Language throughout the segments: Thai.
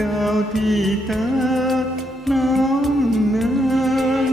ดาวที่ตาน้องนั้น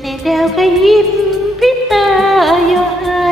ในดาวก็ยิ้มพิตาย่อให้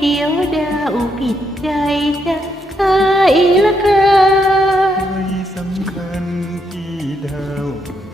เดียวดาวผิดใจจะใครละคราไม่สำคัญกี่ดาว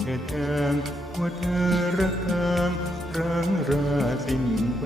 จะจางว่าเธอระคางรังราสิ้นไป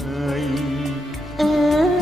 เออ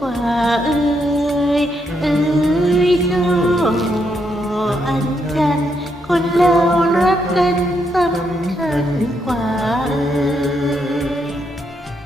กว่าเอ้ยเอ้ยชอบอันฉัน คนเรารักกันสำคัญกว่าเอ้ย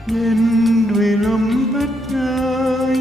เย็นด้วยลมพัดชาย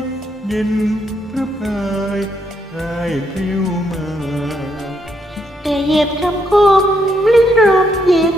เย็นพระพายพายพริ้วมา แต่เหยียบคำคมลิ้นรมเย็น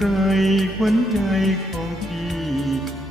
ไรขวัญใจของพี่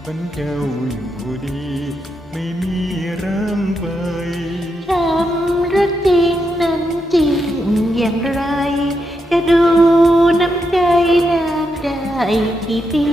มันเจ้าอยู่ดี ไม่มีร่างไปคำรักจริงนั้นจริงอย่างไร จะดูน้ำใจนานได้กี่ปี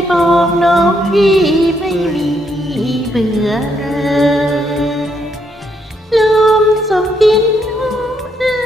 ใจปองน้องพี่ไม่มีเบื่อเลยลมสมกลินหอมเอ่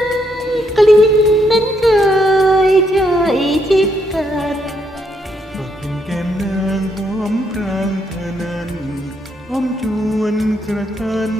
ยกลิ่นนั้นเคยเฉยชิดกันก็กินแก้มนางหอมพรางเธอนั้นหอมจวนกระทัน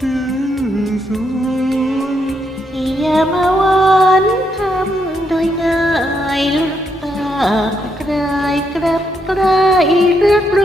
ซึ้งสวงอย่ามาหวานทำโดยง่ายลับตากลายกลั บกลายเรือกร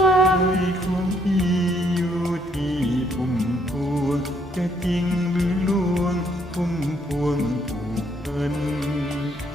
วงใจของพี่อยู่ที่พุ่มพวงจะจริงหรือลวงพุ่มพวงผูกพัน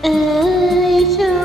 เอ้ยชอ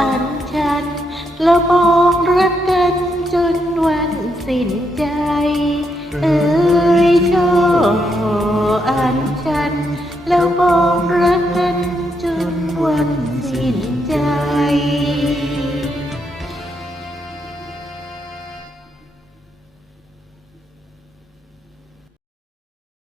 อันฉันแล้วมองรักกันจนวันสิ้นใจ เอ้ยชออันฉันแล้วมอง